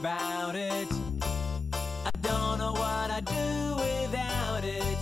about it. I don't know what I'd do without it.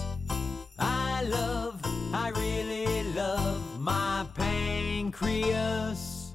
I love, I really love my pancreas.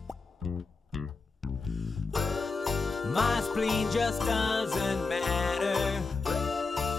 My spleen just doesn't matter.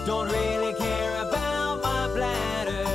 Don't really care about my bladder.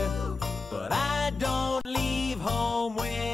But I don't leave home without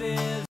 Is